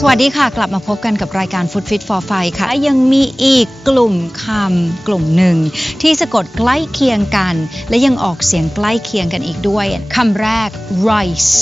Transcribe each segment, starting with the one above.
สวัสดีค่ะ กลับมาพบกันกับรายการ Food Fit for Five ค่ะ ยังมีอีกกลุ่มคำกลุ่มหนึ่ง ที่สะกดใกล้เคียงกัน และยังออกเสียงใกล้เคียงกันอีกด้วยคำแรก rice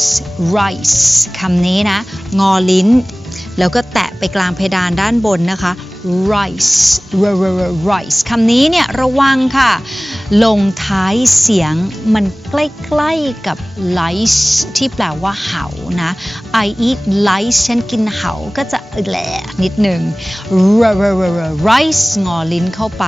rice คำนี้นะ งอลิ้น แล้วก็แตะไปกลางเพดานด้านบนนะคะ rice r r r rice คำนี้เนี่ยระวังค่ะ ลงท้ายเสียงมันใกล้ๆกับ lice ที่แปลว่าเหานะ I eat lice ฉันกินเหาก็จะแหละนิดหนึ่ง rice งอลิ้นเข้าไป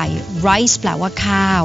rice แปลว่าข้าว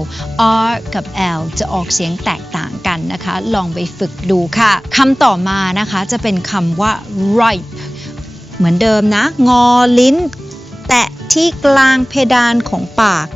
r กับ l จะออกเสียงแตกต่างกันนะคะ ลองไปฝึกดูค่ะคำต่อมานะคะจะเป็นคำว่า ripe เหมือนเดิมนะ งอลิ้น แตะที่กลางเพดานของปาก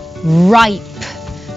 ripe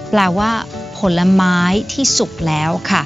แปลว่า ผลไม้ที่สุกแล้วค่ะ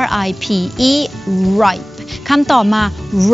R I P E ripe คำต่อมา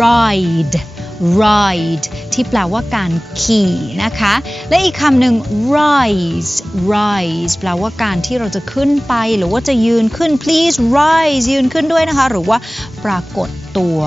ride ride ที่แปลว่าการขี่นะคะ และอีกคำหนึ่ง rise rise แปลว่าการที่เราจะขึ้นไป หรือว่าจะยืนขึ้น please rise ยืนขึ้นด้วยนะคะ หรือว่าปรากฏตัว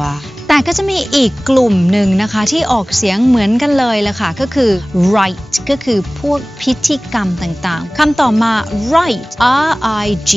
แต่ก็จะมีอีกกลุ่มหนึ่งนะคะที่ออกเสียงเหมือนกันเลยละค่ะ ก็คือ right ก็คือพวกพิธีกรรมต่างๆคำต่อมา right R I G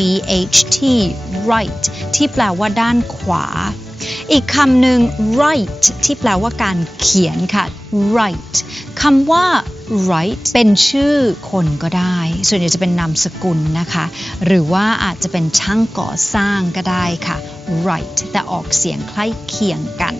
H T right ที่แปลว่าด้านขวา อีกคำหนึ่ง write ที่แปลว่าการเขียนค่ะ write คำว่า write เป็นชื่อคนก็ได้ ส่วนใหญ่จะเป็นนามสกุลนะคะ หรือว่าอาจจะเป็นช่างก่อสร้างก็ได้ค่ะ write แต่ออกเสียงใกล้เคียงกัน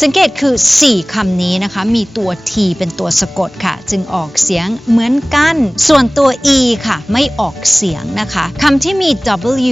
สังเกตคือ 4คำนี้นะคะมีตัว t เป็นตัวสะกดค่ะ จึงออกเสียงเหมือนกัน ส่วนตัว e ค่ะ ไม่ออกเสียงนะคะคำที่มี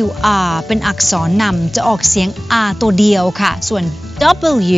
w r เป็นอักษรนำจะออกเสียง r ตัวเดียวค่ะ ส่วน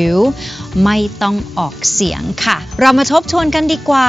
W ไม่ต้องออกเสียงค่ะ เรามาทบทวนกันดีกว่า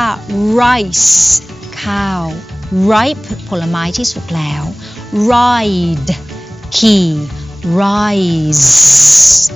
rice ข้าว ripe ผลไม้ที่สุกแล้ว ride ขี่ rise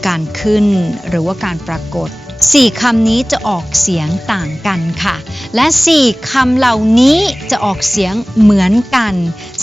การขึ้นหรือว่าการปรากฏสี่คำนี้จะออกเสียงต่างกันค่ะ และสี่คำเหล่านี้จะออกเสียงเหมือนกัน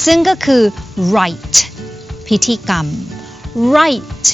ซึ่งก็คือ right พิธีกรรม right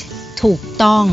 ถูกต้อง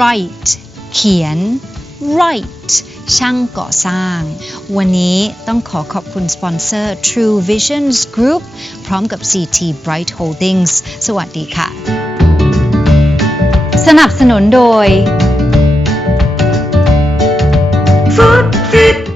right เขียน right ช่างก่อสร้าง วันนี้ต้องขอขอบคุณสปอนเซอร์ True Visions Group พร้อมกับ CT Bright Holdings สวัสดีค่ะ สนับสนุนโดย Food Fit